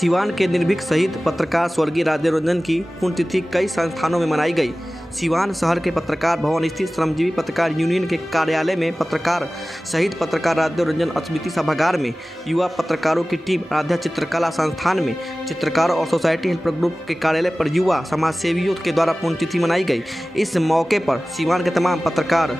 सिवान के निर्भीक शहीद पत्रकार स्वर्गीय राधे रंजन की पुण्यतिथि कई संस्थानों में मनाई गई। सिवान शहर के पत्रकार भवन स्थित श्रमजीवी पत्रकार यूनियन के कार्यालय में पत्रकार शहीद पत्रकार राधे रंजन स्मृति सभागार में युवा पत्रकारों की टीम राधा चित्रकला संस्थान में चित्रकारों और सोसाइटी हेल्प ग्रुप के कार्यालय पर युवा समाज सेवियों के द्वारा पुण्यतिथि मनाई गई। इस मौके पर सिवान के तमाम पत्रकार,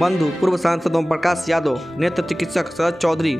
बंधु, पूर्व सांसद ओम प्रकाश यादव, नेत्र चिकित्सक शरद चौधरी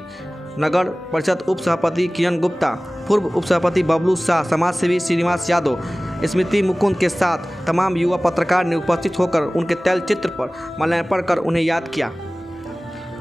नगर परिषद उप सभापति किरण गुप्ता, पूर्व उप सभापति बबलू शाह समाज सेवी श्रीनिवास यादव, स्मृति मुकुंद के साथ तमाम युवा पत्रकार ने उपस्थित होकर उनके तैल चित्र पर माल्यार्पण कर उन्हें याद किया।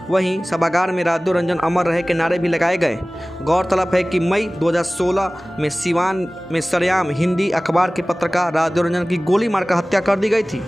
वहीं सभागार में राधो रंजन अमर रहे के नारे भी लगाए गए। गौरतलब है कि मई 2016 में सिवान में सरेआम हिंदी अखबार के पत्रकार राधो रंजन की गोली मारकर हत्या कर दी गई थी।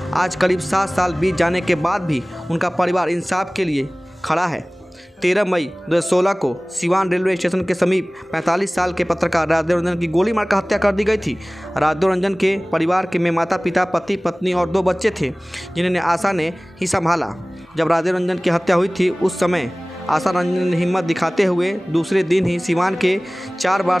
आज करीब सात साल बीत जाने के बाद भी उनका परिवार इंसाफ के लिए खड़ा है। तेरह मई 2016 को सिवान रेलवे स्टेशन के समीप 45 साल के पत्रकार राधे रंजन की गोली मारकर हत्या कर दी गई थी। राधे रंजन के परिवार के में माता पिता पति पत्नी और दो बच्चे थे जिन्हें आशा ने ही संभाला। जब राधे रंजन की हत्या हुई थी, उस समय आशा रंजन ने हिम्मत दिखाते हुए दूसरे दिन ही सिवान के चार बार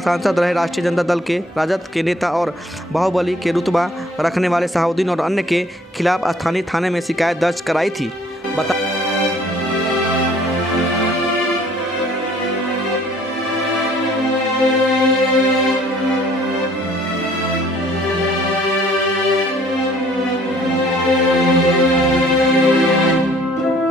सांसद रहे राष्ट्रीय जनता दल के राजद के नेता और बाहुबली के रुतबा रखने वाले सहाउद्दीन और अन्य के खिलाफ स्थानीय थाने में शिकायत दर्ज कराई थी। बता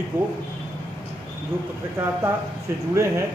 पीढ़ी को जो पत्रकारिता से जुड़े हैं,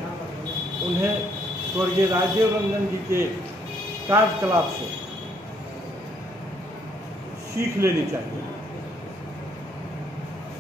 उन्हें स्वर्गीय राजीव रंजन जी के कार्यकलाप से सीख लेनी चाहिए।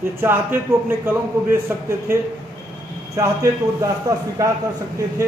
ये चाहते तो अपने कलम को बेच सकते थे, चाहते तो दास्ता स्वीकार कर सकते थे,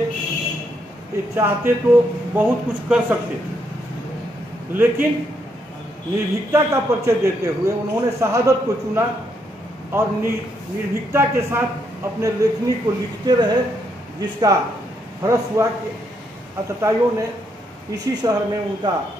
ये चाहते तो बहुत कुछ कर सकते थे। लेकिन निर्भीकता का परिचय देते हुए उन्होंने शहादत को चुना और निर्भीकता के साथ अपने लेखनी को लिखते रहे, जिसका हर्ष हुआ कि अतताइयों ने इसी शहर में उनका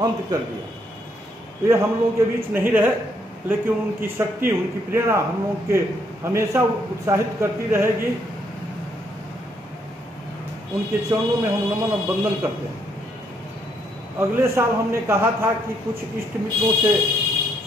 अंत कर दिया। ये हम लोगों के बीच नहीं रहे, लेकिन उनकी शक्ति, उनकी प्रेरणा हम लोग के हमेशा उत्साहित करती रहेगी। उनके चरणों में हम नमन और वंदन करते हैं। अगले साल हमने कहा था कि कुछ इष्ट मित्रों से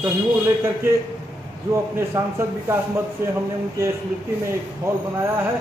सहयोग लेकर के जो अपने सांसद विकास मत से हमने उनके स्मृति में एक हॉल बनाया है,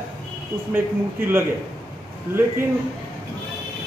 उसमें एक मूर्ति लगे। लेकिन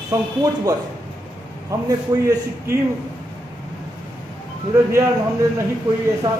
संकोचवश हमने कोई ऐसी टीम भैया, हमने नहीं कोई ऐसा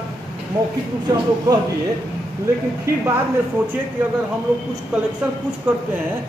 मौखिक रूप से हम लोग कह दिए, लेकिन फिर बाद में सोचे कि अगर हम लोग कुछ कलेक्शन कुछ करते हैं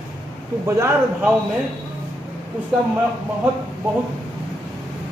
तो बाज़ार भाव में उसका महत्व बहुत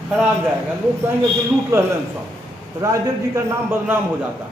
खराब जाएगा। लोग कहेंगे कि लूट रहे हैं सब। राजदेव जी का नाम बदनाम हो जाता।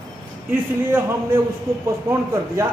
इसलिए हमने उसको पोस्टपोन कर दिया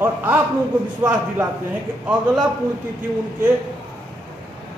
और आप लोगों को विश्वास दिलाते हैं कि अगला पुण्यतिथि उनके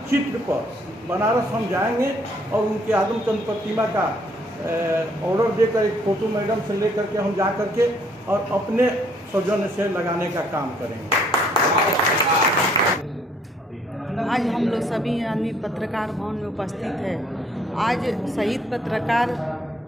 चित्र पर, बनारस हम जाएँगे और उनके आदमचंद प्रतिमा का ऑर्डर देकर, एक फ़ोटो मैडम से लेकर के हम जा करके और अपने सौजन्य से लगाने का काम करेंगे। आज हम लोग सभी आदमी पत्रकार भवन में उपस्थित है। आज शहीद पत्रकार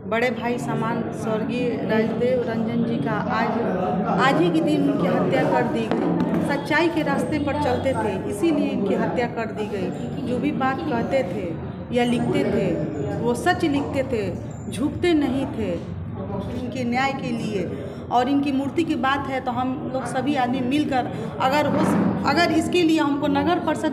बड़े भाई समान स्वर्गीय राजदेव रंजन जी का आज आज ही के दिन उनकी हत्या कर दी गई। सच्चाई के रास्ते पर चलते थे, इसीलिए इनकी हत्या कर दी गई। जो भी बात कहते थे या लिखते थे, वो सच लिखते थे, झुकते नहीं थे इनके न्याय के लिए। और इनकी मूर्ति की बात है तो हम लोग सभी आदमी मिलकर, अगर हो अगर इसके लिए हमको नगर परिषद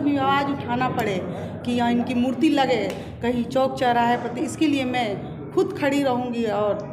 में आवाज़ उठाना पड़े कि यहाँ इनकी मूर्ति लगे, कहीं चौक चौराहे पर तो इसके लिए मैं खुद खड़ी रहूँगी और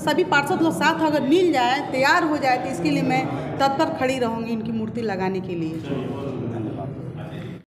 सभी पार्षद लोग साथ अगर मिल जाए, तैयार हो जाए तो इसके लिए मैं तत्पर खड़ी रहूँगी इनकी मूर्ति लगाने के लिए।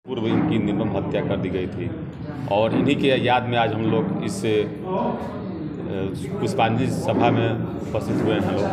पूर्व इनकी निर्मम हत्या कर दी गई थी। और इन्हीं के याद में आज हम लोग इस पुष्पांजलि सभा में उपस्थित हुए हैं लोग।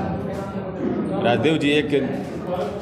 राजदेव जी, एक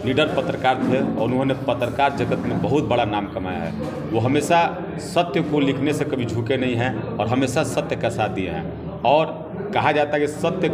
लीडर पत्रकार थे और उन्होंने पत्रकार जगत में बहुत बड़ा नाम कमाया है। वो हमेशा सत्य को लिखने से कभी झुके नहीं हैं और हमेशा सत्य का साथ दिए हैं। और कहा जाता है कि सत्य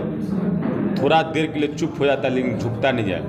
थोड़ा देर के लिए चुप हो जाता है लेकिन झुकता नहीं है।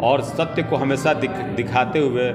और सत्य को हमेशा दिख, दिखाते हुए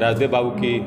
राजदेव बाबू की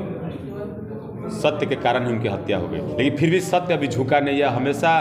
सत्य के कारण ही उनकी हत्या हो गई। लेकिन फिर भी सत्य अभी झुका नहीं है। हमेशा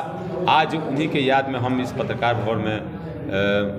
आज उन्हीं के याद में हम इस पत्रकार भवन में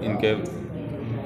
इनके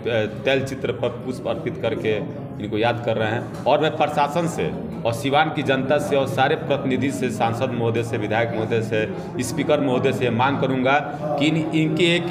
तैल चित्र पर पुष्प अर्पित करके इनको याद कर रहे हैं। और मैं प्रशासन से और सिवान की जनता से और सारे प्रतिनिधि से, सांसद महोदय से, विधायक महोदय से, स्पीकर महोदय से मांग करूँगा कि इन, इनके एक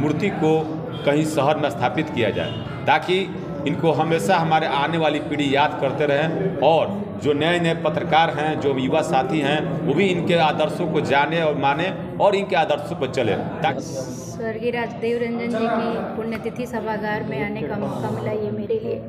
मूर्ति को कहीं शहर में स्थापित किया जाए, ताकि इनको हमेशा हमारे आने वाली पीढ़ी याद करते रहें और जो नए नए पत्रकार हैं, जो युवा साथी हैं, वो भी इनके आदर्शों को जाने और माने और इनके आदर्शों पर चले। स्वर्गीय राजदेव रंजन जी की पुण्यतिथि सभागार में आने का मौका मिला, ये मेरे लिए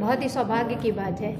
बहुत ही सौभाग्य की बात है।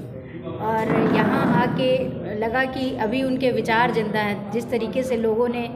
और यहाँ आके लगा कि अभी उनके विचार ज़िंदा हैं। जिस तरीके से लोगों ने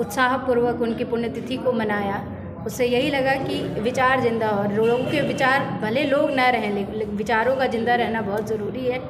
उत्साहपूर्वक उनकी पुण्यतिथि को मनाया उससे यही लगा कि विचार ज़िंदा और लोगों के विचार, भले लोग ना रहें लेकिन विचारों का ज़िंदा रहना बहुत ज़रूरी है।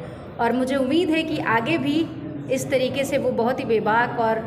और मुझे उम्मीद है कि आगे भी इस तरीके से वो बहुत ही बेबाक और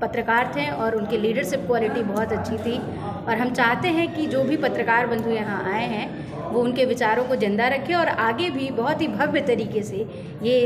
पत्रकार थे और उनकी लीडरशिप क्वालिटी बहुत अच्छी थी। और हम चाहते हैं कि जो भी पत्रकार बंधु यहाँ आए हैं, वो उनके विचारों को ज़िंदा रखें और आगे भी बहुत ही भव्य तरीके से ये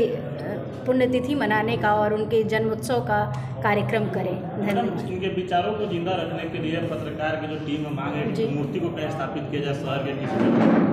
पुण्यतिथि मनाने का और उनके जन्मोत्सव का कार्यक्रम करें। धन्यवाद। इनके विचारों को ज़िंदा रखने के लिए पत्रकार की जो टीम मांग। मूर्ति को कहीं स्थापित किया जाए शहर के किसी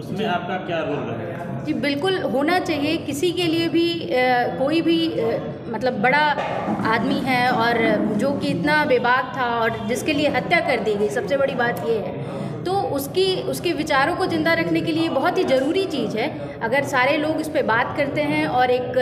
उसमें आपका क्या रोल रहेगा जी बिल्कुल होना चाहिए। किसी के लिए भी अ, कोई भी अ, मतलब बड़ा आदमी है और जो कि इतना बेबाक था और जिसके लिए हत्या कर दी गई सबसे बड़ी बात ये है। उसकी, उसके विचारों को ज़िंदा रखने के लिए बहुत ही ज़रूरी चीज़ है। अगर सारे लोग इस पर बात करते हैं और एक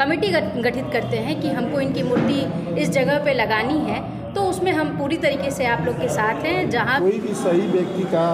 कमेटी गठित करते हैं कि हमको इनकी मूर्ति इस जगह पे लगानी है तो उसमें हम पूरी तरीके से आप लोग के साथ हैं, जहाँ कोई भी सही व्यक्ति का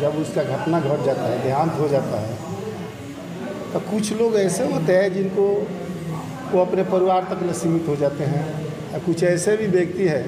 जब उसका घटना घट जाता है, देहांत हो जाता है तो कुछ लोग ऐसे होते हैं जिनको वो अपने परिवार तक में सीमित हो जाते हैं। कुछ ऐसे भी व्यक्ति है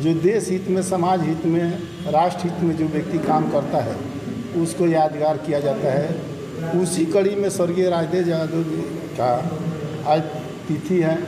जो देश हित में, समाज हित में, राष्ट्र हित में जो व्यक्ति काम करता है, उसको यादगार किया जाता है। उसी कड़ी में स्वर्गीय राजदेव यादव जी का आज तिथि है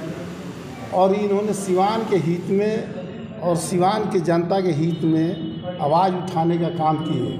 और इन्होंने सिवान के हित में और सिवान के जनता के हित में आवाज़ उठाने का काम किए,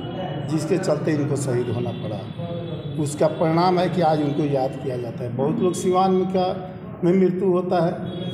जिसके चलते इनको शहीद होना पड़ा। उसका परिणाम है कि आज उनको याद किया जाता है। बहुत लोग सिवान में का, में मृत्यु होता है,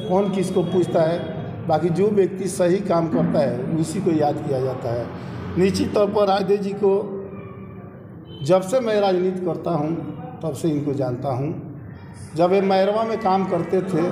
कौन किसको पूछता है? बाकी जो व्यक्ति सही काम करता है, उसी को याद किया जाता है। निश्चित तौर पर राजदेव जी को जब से मैं राजनीति करता हूँ, तब से इनको जानता हूँ। जब ये मैरवा में काम करते थे,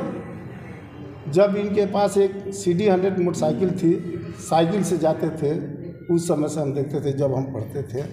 जब इनके पास एक सी डी हंड्रेड मोटरसाइकिल थी, साइकिल से जाते थे, उस समय से हम देखते थे, जब हम पढ़ते थे।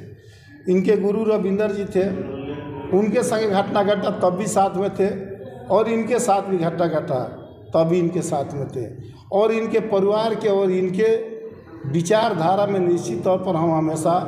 इनके गुरु रविंदर जी थे, उनके संग घटना घटा तब भी साथ में थे, और इनके साथ भी घटना घटा। तब इनके साथ में थे। और इनके परिवार के और इनके विचारधारा में निश्चित तौर पर हम हमेशा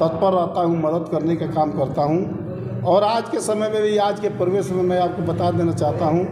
तत्पर रहता हूँ, मदद करने का काम करता हूँ। और आज के समय में भी, आज के परिवेश में मैं आपको बता देना चाहता हूँ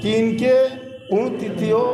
कि इनके पुण्यतिथियों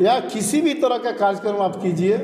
या किसी भी तरह का कार्यक्रम आप कीजिए,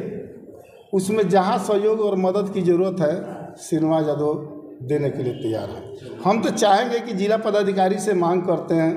उसमें जहाँ सहयोग और मदद की ज़रूरत है श्रीनिवास यादव देने के लिए तैयार है। हम तो चाहेंगे कि जिला पदाधिकारी से मांग करते हैं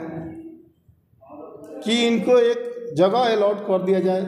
कि इनको एक जगह अलॉट कर दिया जाए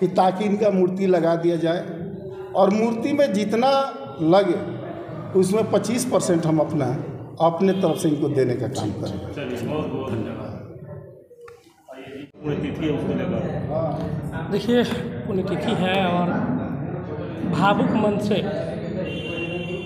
कि ताकि इनका मूर्ति लगा दिया जाए। और मूर्ति में जितना लगे उसमें 25 परसेंट हम अपना अपने तरफ़ से इनको देने का काम करें बहुत बहुत धन्यवाद। देखिए पुण्यतिथि है और भावुक मन से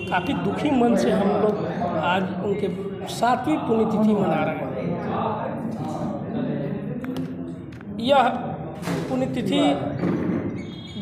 काफ़ी दुखी मन से हम लोग आज उनके सातवीं पुण्यतिथि मना रहे हैं। यह पुण्यतिथि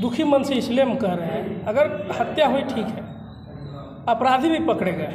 दुखी मन से इसलिए हम कह रहे हैं, अगर हत्या हुई ठीक है, अपराधी भी पकड़े गए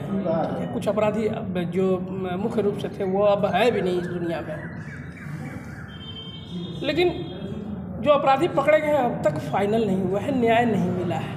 कुछ अपराधी जो मुख्य रूप से थे, वो अब है भी नहीं इस दुनिया में। लेकिन जो अपराधी पकड़े गए हैं, अब तक फाइनल नहीं हुआ है, न्याय नहीं मिला है।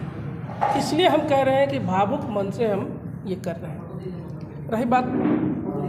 इसलिए हम कह रहे हैं कि भावुक मन से हम ये कर रहे हैं। रही बात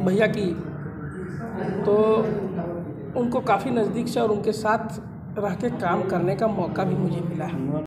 भैया की तो उनको काफ़ी नज़दीक से और उनके साथ रह के काम करने का मौका भी मुझे मिला है।